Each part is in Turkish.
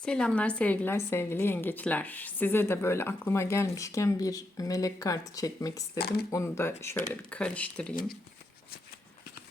Selamlar sevgiler sevgili yengeçler. Size de böyle aklıma gelmişken bir melek kartı çekmek istedim. Onu da şöyle bir karıştırayım.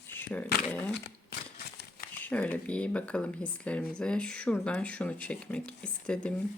Şöyle. Şöyle bir bakalım hislerimize. Şuradan şunu çekmek istedim.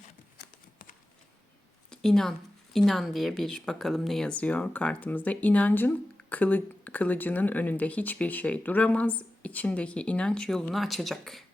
İnan. İnan diye bir bakalım ne yazıyor kartımızda. İnancın kılı, kılıcının önünde hiçbir şey duramaz. İçindeki inanç yolunu açacak.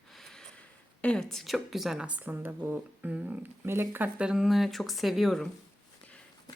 Evet, çok güzel aslında bu. Hmm, Melek kartlarını çok seviyorum.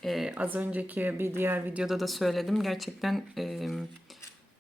Ee, az önceki bir diğer videoda da söyledim. Gerçekten e,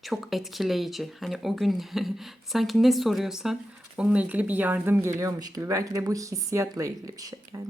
çok etkileyici. Hani o gün sanki ne soruyorsan onunla ilgili bir yardım geliyormuş gibi. Belki de bu hissiyatla ilgili bir şey yani.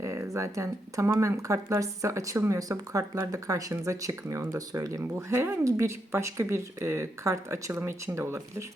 Ee, zaten tamamen kartlar size açılmıyorsa bu kartlar da karşınıza çıkmıyor. Onu da söyleyeyim. Bu herhangi bir başka bir e, kart açılımı için de olabilir.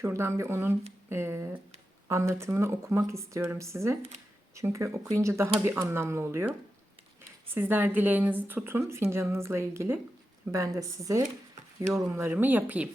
Şuradan bir onun e, anlatımını okumak istiyorum size. Çünkü okuyunca daha bir anlamlı oluyor. Sizler dileğinizi tutun fincanınızla ilgili. Ben de size yorumlarımı yapayım.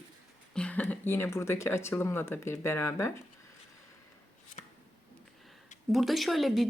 Yine buradaki açılımla da bir beraber. Burada şöyle bir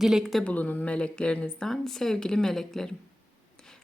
dilekte bulunun meleklerinizden. Sevgili meleklerim.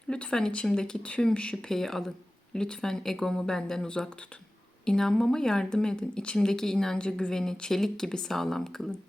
Lütfen içimdeki tüm şüpheyi alın. Lütfen egomu benden uzak tutun. İnanmama yardım edin. İçimdeki inancı, güveni çelik gibi sağlam kılın.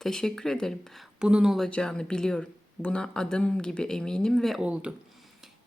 Teşekkür ederim. Bunun olacağını biliyorum. Buna adım gibi eminim ve oldu.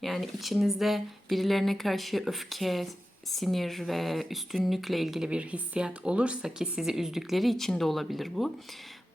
Yani içinizde birilerine karşı öfke, sinir ve üstünlükle ilgili bir hissiyat olursa ki sizi üzdükleri için de olabilir bu.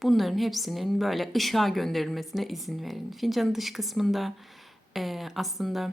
Bunların hepsinin böyle ışığa gönderilmesine izin verin. Fincanın dış kısmında e, aslında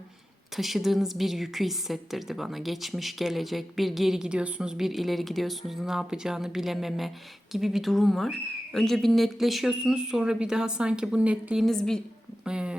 taşıdığınız bir yükü hissettirdi bana. Geçmiş, gelecek, bir geri gidiyorsunuz, bir ileri gidiyorsunuz, ne yapacağını bilememe gibi bir durum var. Önce bir netleşiyorsunuz, sonra bir daha sanki bu netliğiniz bir e,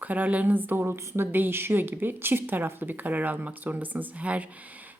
kararlarınız doğrultusunda değişiyor gibi çift taraflı bir karar almak zorundasınız. Her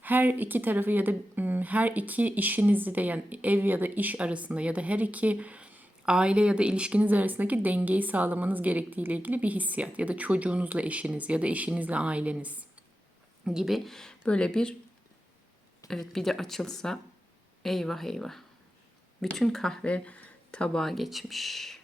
her iki tarafı ya da m, her iki işinizi de yani ev ya da iş arasında ya da her iki aile ya da ilişkiniz arasındaki dengeyi sağlamanız gerektiği ile ilgili bir hissiyat ya da çocuğunuzla eşiniz ya da eşinizle aileniz gibi böyle bir evet bir de açılsa eyvah eyvah. Bütün kahve tabağa geçmiş.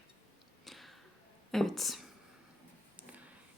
Evet.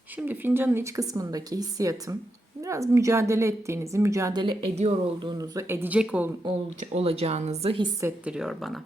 Şimdi fincanın iç kısmındaki hissiyatım biraz mücadele ettiğinizi, mücadele ediyor olduğunuzu, edecek ol, ol- olacağınızı hissettiriyor bana.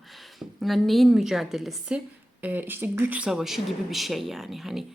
Yani neyin mücadelesi? Ee, işte güç savaşı gibi bir şey yani. Hani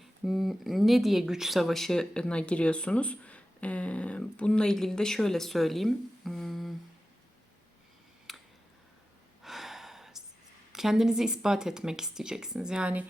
ne diye güç savaşına giriyorsunuz? Ee, bununla ilgili de şöyle söyleyeyim. Hmm. Kendinizi ispat etmek isteyeceksiniz. Yani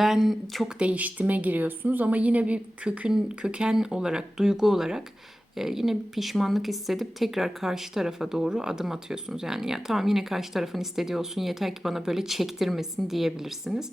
ben çok değiştime giriyorsunuz ama yine bir kökün köken olarak, duygu olarak e, yine bir pişmanlık hissedip tekrar karşı tarafa doğru adım atıyorsunuz. Yani ya tamam yine karşı tarafın istediği olsun yeter ki bana böyle çektirmesin diyebilirsiniz.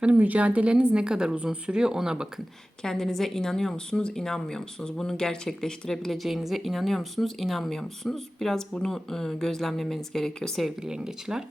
Hani mücadeleniz ne kadar uzun sürüyor ona bakın. Kendinize inanıyor musunuz, inanmıyor musunuz? Bunu gerçekleştirebileceğinize inanıyor musunuz, inanmıyor musunuz? Biraz bunu e, gözlemlemeniz gerekiyor sevgili yengeçler.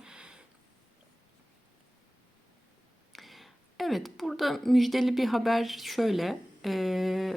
Evet, burada müjdeli bir haber şöyle. e,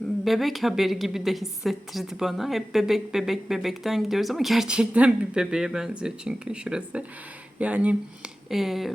bebek haberi gibi de hissettirdi bana. Hep bebek bebek bebekten gidiyoruz ama gerçekten bir bebeğe benziyor çünkü şurası. Yani e,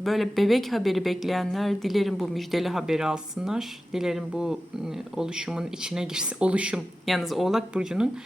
böyle bebek haberi bekleyenler dilerim bu müjdeli haberi alsınlar. Dilerim bu m, oluşumun içine girsin. Oluşum. Yalnız Oğlak Burcu'nun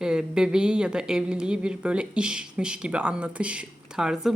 e, bebeği ya da evliliği bir böyle işmiş gibi anlatış tarzı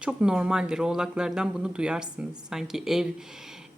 çok normaldir. Oğlaklardan bunu duyarsınız. Sanki ev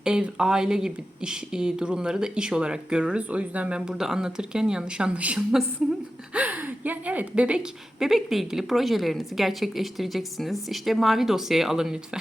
ev, aile gibi iş e, durumları da iş olarak görürüz. O yüzden ben burada anlatırken yanlış anlaşılmasın. yani evet bebek bebekle ilgili projelerinizi gerçekleştireceksiniz. İşte mavi dosyayı alın lütfen.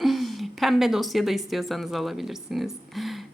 Pembe dosya da istiyorsanız alabilirsiniz.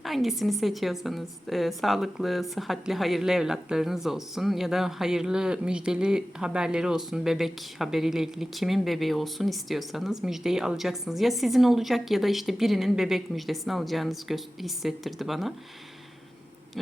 Hangisini seçiyorsanız e, sağlıklı, sıhhatli, hayırlı evlatlarınız olsun ya da hayırlı müjdeli haberleri olsun bebek haberiyle ilgili kimin bebeği olsun istiyorsanız müjdeyi alacaksınız. Ya sizin olacak ya da işte birinin bebek müjdesini alacağınız hissettirdi bana.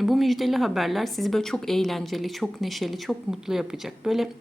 Bu müjdeli haberler sizi böyle çok eğlenceli, çok neşeli, çok mutlu yapacak. Böyle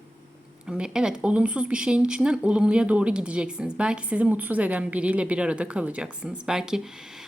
ve Evet, olumsuz bir şeyin içinden olumluya doğru gideceksiniz. Belki sizi mutsuz eden biriyle bir arada kalacaksınız. Belki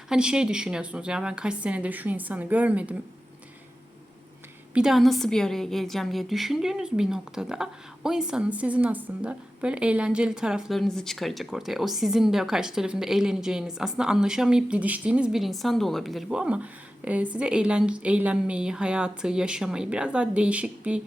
hani şey düşünüyorsunuz ya ben kaç senedir şu insanı görmedim. bir daha nasıl bir araya geleceğim diye düşündüğünüz bir noktada o insanın sizin aslında böyle eğlenceli taraflarınızı çıkaracak ortaya. O sizin de karşı tarafında eğleneceğiniz, aslında anlaşamayıp didiştiğiniz bir insan da olabilir bu ama e, size eğlen, eğlenmeyi, hayatı, yaşamayı biraz daha değişik bir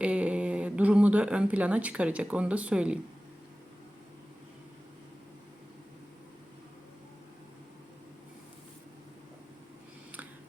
e, durumu da ön plana çıkaracak. Onu da söyleyeyim.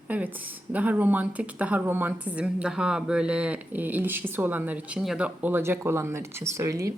Evet, daha romantik, daha romantizm, daha böyle e, ilişkisi olanlar için ya da olacak olanlar için söyleyeyim.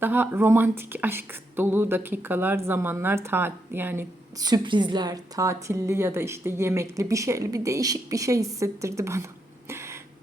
Daha romantik aşk dolu dakikalar, zamanlar, ta, yani sürprizler, tatilli ya da işte yemekli bir şey, bir değişik bir şey hissettirdi bana.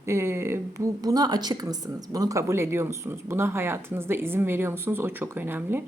E, bu buna açık mısınız? Bunu kabul ediyor musunuz? Buna hayatınızda izin veriyor musunuz? O çok önemli.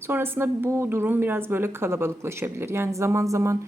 Sonrasında bu durum biraz böyle kalabalıklaşabilir. Yani zaman zaman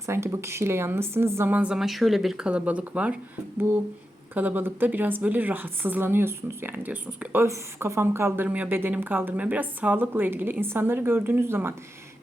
sanki bu kişiyle yalnızsınız. Zaman zaman şöyle bir kalabalık var. Bu kalabalıkta biraz böyle rahatsızlanıyorsunuz. Yani diyorsunuz ki öf kafam kaldırmıyor, bedenim kaldırmıyor. Biraz sağlıkla ilgili insanları gördüğünüz zaman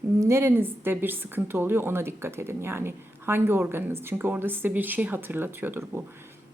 nerenizde bir sıkıntı oluyor ona dikkat edin. Yani hangi organınız? Çünkü orada size bir şey hatırlatıyordur bu.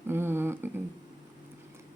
Hmm,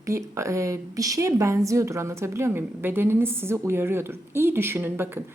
bir e, bir şeye benziyordur anlatabiliyor muyum? Bedeniniz sizi uyarıyordur. İyi düşünün bakın.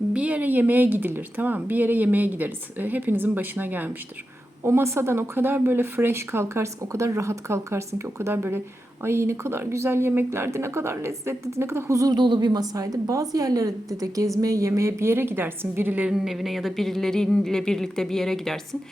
Bir yere yemeğe gidilir tamam mı? Bir yere yemeğe gideriz. E, hepinizin başına gelmiştir. O masadan o kadar böyle fresh kalkarsın, o kadar rahat kalkarsın ki o kadar böyle ay ne kadar güzel yemeklerdi, ne kadar lezzetliydi, ne kadar huzur dolu bir masaydı. Bazı yerlerde de gezmeye, yemeğe bir yere gidersin. Birilerinin evine ya da birileriyle birlikte bir yere gidersin.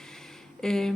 Ee,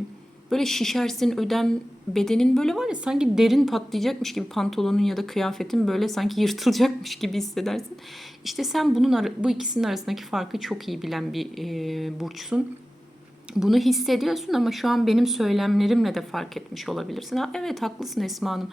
böyle şişersin, ödem, bedenin böyle var ya sanki derin patlayacakmış gibi pantolonun ya da kıyafetin böyle sanki yırtılacakmış gibi hissedersin. İşte sen bunun bu ikisinin arasındaki farkı çok iyi bilen bir e, burçsun. Bunu hissediyorsun ama şu an benim söylemlerimle de fark etmiş olabilirsin. Ha, evet haklısın Esma Hanım.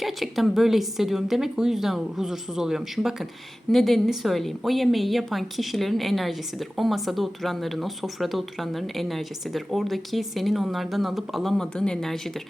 Gerçekten böyle hissediyorum. Demek o yüzden huzursuz oluyormuşum. Bakın nedenini söyleyeyim. O yemeği yapan kişilerin enerjisidir. O masada oturanların, o sofrada oturanların enerjisidir. Oradaki senin onlardan alıp alamadığın enerjidir.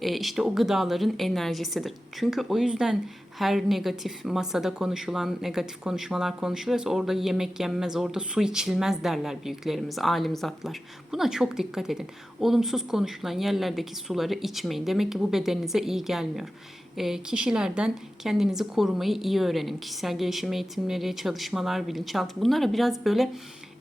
E, işte o gıdaların enerjisidir. Çünkü o yüzden her negatif masada konuşulan negatif konuşmalar konuşuluyorsa orada yemek yenmez, orada su içilmez derler büyüklerimiz, alim zatlar. Buna çok dikkat edin. Olumsuz konuşulan yerlerdeki suları içmeyin. Demek ki bu bedeninize iyi gelmiyor. E, kişilerden kendinizi korumayı iyi öğrenin. Kişisel gelişim eğitimleri, çalışmalar, bilinçaltı bunlara biraz böyle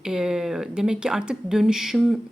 e, demek ki artık dönüşüm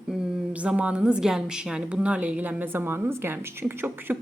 zamanınız gelmiş yani bunlarla ilgilenme zamanınız gelmiş. Çünkü çok küçük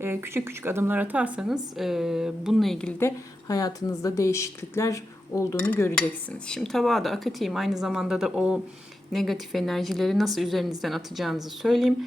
e, küçük küçük adımlar atarsanız e, bununla ilgili de hayatınızda değişiklikler olduğunu göreceksiniz. Şimdi tabağa da akıtayım aynı zamanda da o negatif enerjileri nasıl üzerinizden atacağınızı söyleyeyim.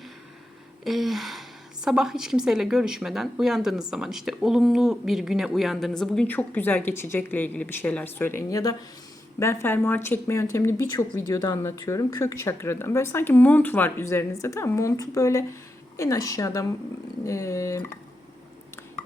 E, sabah hiç kimseyle görüşmeden uyandığınız zaman işte olumlu bir güne uyandığınızı bugün çok güzel geçecekle ilgili bir şeyler söyleyin ya da ben fermuar çekme yöntemini birçok videoda anlatıyorum. Kök çakradan. Böyle sanki mont var üzerinizde tamam Montu böyle en aşağıda e,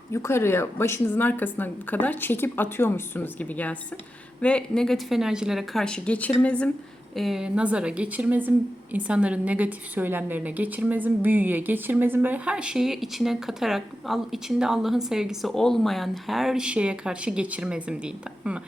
yukarıya başınızın arkasına kadar çekip atıyormuşsunuz gibi gelsin. Ve negatif enerjilere karşı geçirmezim. E, nazara geçirmezim, insanların negatif söylemlerine geçirmezim, büyüye geçirmezim. Böyle her şeyi içine katarak, içinde Allah'ın sevgisi olmayan her şeye karşı geçirmezim değil tamam mı?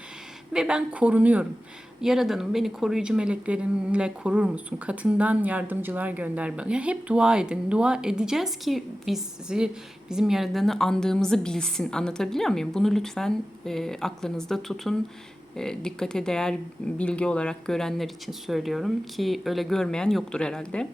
Ve ben korunuyorum. Yaradanım beni koruyucu meleklerinle korur musun? Katından yardımcılar gönder bana. Yani hep dua edin. Dua edeceğiz ki bizi bizim Yaradan'ı andığımızı bilsin. Anlatabiliyor muyum? Bunu lütfen e, aklınızda tutun. E, dikkate değer bilgi olarak görenler için söylüyorum ki öyle görmeyen yoktur herhalde.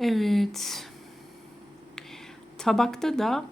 Evet. Tabakta da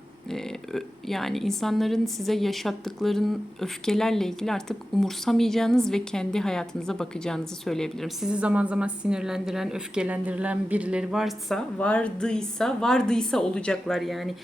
yani insanların size yaşattıkların öfkelerle ilgili artık umursamayacağınız ve kendi hayatınıza bakacağınızı söyleyebilirim. Sizi zaman zaman sinirlendiren, öfkelendirilen birileri varsa, vardıysa, vardıysa olacaklar yani.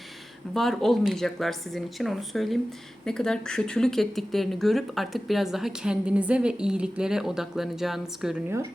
Var olmayacaklar sizin için onu söyleyeyim. Ne kadar kötülük ettiklerini görüp artık biraz daha kendinize ve iyiliklere odaklanacağınız görünüyor.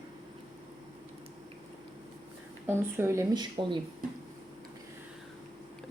Onu söylemiş olayım.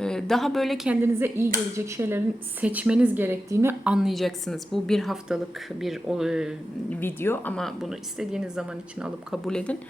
Ee, daha böyle kendinize iyi gelecek şeylerin seçmeniz gerektiğini anlayacaksınız. Bu bir haftalık bir e, video ama bunu istediğiniz zaman için alıp kabul edin.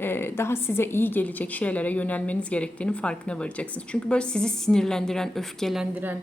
Ee, daha size iyi gelecek şeylere yönelmeniz gerektiğini farkına varacaksınız. Çünkü böyle sizi sinirlendiren, öfkelendiren,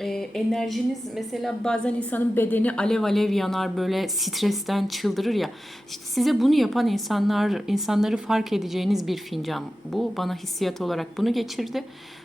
e, enerjiniz mesela bazen insanın bedeni alev alev yanar böyle stresten çıldırır ya. İşte size bunu yapan insanlar insanları fark edeceğiniz bir fincan. Bu bana hissiyat olarak bunu geçirdi.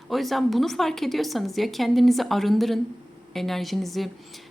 O yüzden bunu fark ediyorsanız ya kendinizi arındırın, enerjinizi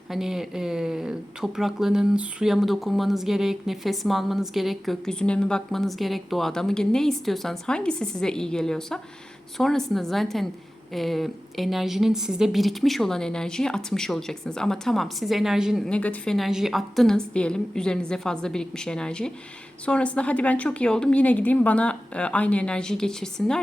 hani e, topraklanın, suya mı dokunmanız gerek, nefes mi almanız gerek, gökyüzüne mi bakmanız gerek, doğada mı ne istiyorsanız hangisi size iyi geliyorsa sonrasında zaten e, enerjinin sizde birikmiş olan enerjiyi atmış olacaksınız. Ama tamam siz enerji negatif enerjiyi attınız diyelim üzerinize fazla birikmiş enerjiyi. Sonrasında hadi ben çok iyi oldum yine gideyim bana e, aynı enerjiyi geçirsinler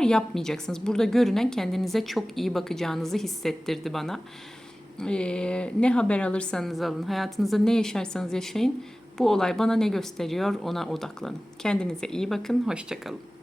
yapmayacaksınız. Burada görünen kendinize çok iyi bakacağınızı hissettirdi bana. E, ne haber alırsanız alın, hayatınızda ne yaşarsanız yaşayın. Bu olay bana ne gösteriyor ona odaklanın. Kendinize iyi bakın, hoşçakalın.